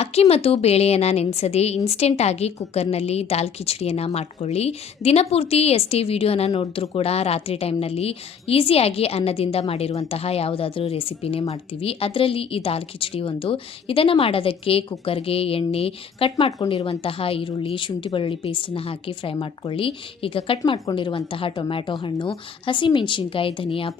ಅಕ್ಕಿ ಮತ್ತು ಬೇಳೆಯನ್ನು ನೆನೆಸದೆ ಇನ್ಸ್ಟೆಂಟಾಗಿ ಕುಕ್ಕರ್ನಲ್ಲಿ ದಾಲ್ ಕಿಚಡಿಯನ್ನು ಮಾಡ್ಕೊಳ್ಳಿ. ದಿನಪೂರ್ತಿ ಎಷ್ಟೇ ವಿಡಿಯೋನ ನೋಡಿದ್ರೂ ಕೂಡ ರಾತ್ರಿ ಟೈಮ್ನಲ್ಲಿ ಈಸಿಯಾಗಿ ಅನ್ನದಿಂದ ಮಾಡಿರುವಂತಹ ಯಾವುದಾದ್ರೂ ರೆಸಿಪಿನೇ ಮಾಡ್ತೀವಿ. ಅದರಲ್ಲಿ ಈ ದಾಲ್ ಕಿಚಡಿ ಒಂದು. ಇದನ್ನು ಮಾಡೋದಕ್ಕೆ ಕುಕ್ಕರ್ಗೆ ಎಣ್ಣೆ ಕಟ್ ಮಾಡ್ಕೊಂಡಿರುವಂತಹ ಈರುಳ್ಳಿ, ಶುಂಠಿ ಬೆಳ್ಳುಳ್ಳಿ ಪೇಸ್ಟನ್ನು ಹಾಕಿ ಫ್ರೈ ಮಾಡ್ಕೊಳ್ಳಿ. ಈಗ ಕಟ್ ಮಾಡ್ಕೊಂಡಿರುವಂತಹ ಟೊಮ್ಯಾಟೊ ಹಣ್ಣು, ಹಸಿಮೆಣಸಿನ್ಕಾಯಿ, ಧನಿಯಾ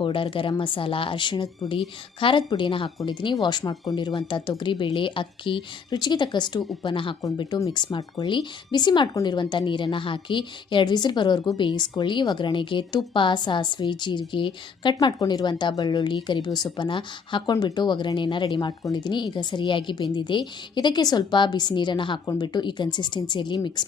ಪೌಡರ್, ಗರಂ ಮಸಾಲ, ಅರಿಶಿಣದ ಪುಡಿ, ಖಾರದ ಪುಡಿನ ಹಾಕ್ಕೊಂಡಿದ್ದೀನಿ ವಾಶ್ ಮಾಡ್ಕೊಂಡಿರುವಂಥ ತೊಗರಿಬೇಳೆ, ಅಕ್ಕಿ ರುಚಿಗೆ ತಕ್ಕಷ್ಟು ಉಪ್ಪನ್ನು ಹಾಕ್ಕೊಂಡ್ಬಿಟ್ಟು ಮಿಕ್ಸ್ ಮಾಡ್ಕೊಳ್ಳಿ. ಬಿಸಿ ಮಾಡ್ಕೊಂಡಿರುವಂಥ ನೀರನ್ನು ಹಾಕಿ ಎರಡು ವಿಸಿಲ್ ಬರೋವರೆಗೂ ಬೇಯಿಸ್ಕೊಳ್ಳಿ. ಒಗ್ಗರಣೆಗೆ ತುಪ್ಪ, ಸಾಸಿವೆ, ಜೀರಿಗೆ ಕಟ್ ಮಾಡ್ಕೊಂಡಿರುವಂಥ ಬೆಳ್ಳುಳ್ಳಿ, ಕರಿಬೇವು ಸೊಪ್ಪನ್ನು ಹಾಕ್ಕೊಂಡ್ಬಿಟ್ಟು ಒಗ್ಗರಣೆಯನ್ನು ರೆಡಿ ಮಾಡ್ಕೊಂಡಿದ್ದೀನಿ. ಈಗ ಸರಿಯಾಗಿ ಬೆಂದಿದೆ. ಇದಕ್ಕೆ ಸ್ವಲ್ಪ ಬಿಸಿ ನೀರನ್ನು ಹಾಕ್ಕೊಂಡ್ಬಿಟ್ಟು ಈ ಕನ್ಸಿಸ್ಟೆನ್ಸಿಯಲ್ಲಿ ಮಿಕ್ಸ್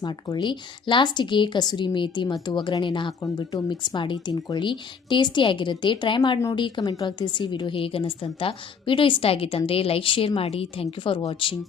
ಮಾಡ್ಕೊಳ್ಳಿ. ಲಾಸ್ಟಿಗೆ ಕಸೂರಿ ಮೇಥಿ ಮತ್ತು ಒಗ್ಗರಣೆನ ಹಾಕ್ಕೊಂಡ್ಬಿಟ್ಟು ಮಿಕ್ಸ್ ಮಾಡಿ ತಿನ್ಕೊಳ್ಳಿ. ಟೇಸ್ಟಿಯಾಗಿರುತ್ತೆ ಟ್ರೈ ಮಾಡಿ ನೋಡಿ. ಕಮೆಂಟ್ ಒಳಗೆ ತಿಳಿಸಿ. ವಿಡಿಯೋ ಹೇಗೆ ಅನ್ನಿಸ್ತಂತ ವಿಡಿಯೋ ಇಷ್ಟ ಆಗಿತ್ತಂದರೆ ಲೈಕ್ ಶೇರ್ ಮಾಡಿ. Thank you for watching